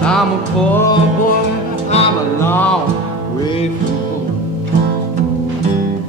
I'm a poor boy, I'm a long way from home.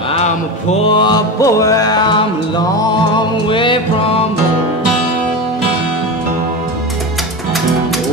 I'm a poor boy, I'm a long way from home.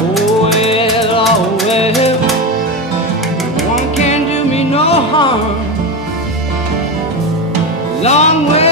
Oh well, oh well, one can do me no harm. Long way.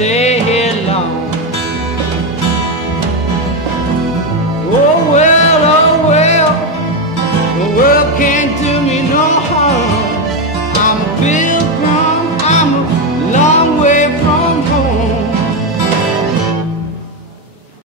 stay